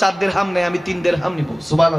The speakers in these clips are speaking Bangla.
চার দের হাম নেই আমি তিন দের হাম নিবো সুবান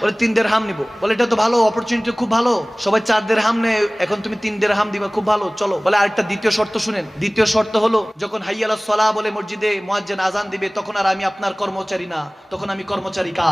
বলে, তিন দের হাম নিবো। বলে, এটা তো ভালো অপরচুনিটি খুব ভালো। সবাই চার দের হাম নেয়, এখন তুমি তিন দের হাম দিবা, খুব ভালো, চলো। বলে, আরেকটা দ্বিতীয় শর্ত শুনেন। দ্বিতীয় শর্ত হলো, যখন হাইয়ালা সলা বলে মসজিদে মুয়াজ্জিন আজান দিবে, তখন আর আমি আপনার কর্মচারী না, তখন আমি কর্মচারী কা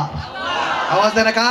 আওয়াজ দেয় না কা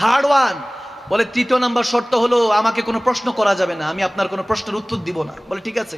থার্ড ওয়ান। বলে, তৃতীয় নাম্বার শর্ত হলো আমাকে কোনো প্রশ্ন করা যাবে না, আমি আপনার কোনো প্রশ্নের উত্তর দিব না। বলে, ঠিক আছে,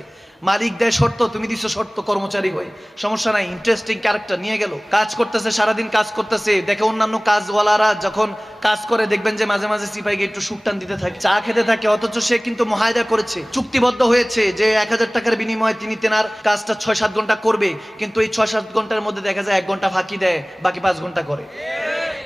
মালিক দেয় শর্ত, তুমি দিছো শর্ত, কর্মচারী হয়ে, সমস্যা নাই ইন্টারেস্টিং ক্যারেক্টার নিয়ে গেল, কাজ করতেছে, সারাদিন কাজ করতেছে, দেখে অন্যান্য কাজওয়ালারা যখন কাজ করে, দেখবেন যে মাঝে মাঝে সিপাইকে একটু সুকটান দিতে থাকে, চা খেতে থাকে, অথচ সে কিন্তু মহায়দা করেছে, চুক্তিবদ্ধ হয়েছে যে এক হাজার টাকার বিনিময়ে তিনি তেনার কাজটা ছয় সাত ঘণ্টা করবে, কিন্তু এই ছয় সাত ঘণ্টার মধ্যে দেখা যায় এক ঘণ্টা ফাঁকি দেয়, বাকি পাঁচ ঘণ্টা করে।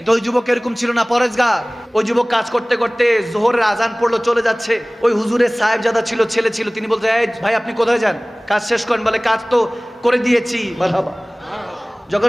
ওই যুবক এরকম ছিল না, পরেশগার। ওই যুবক কাজ করতে করতে জোহরের আজান পড়ল, চলে যাচ্ছে। ওই হুজুরের সাহেব যাদা ছিল, ছেলে ছিল, তিনি বলতে "এই ভাই, আপনি কোথায় যান? কাজ শেষ করেন। বলে, কাজ তো করে দিয়েছি। যখন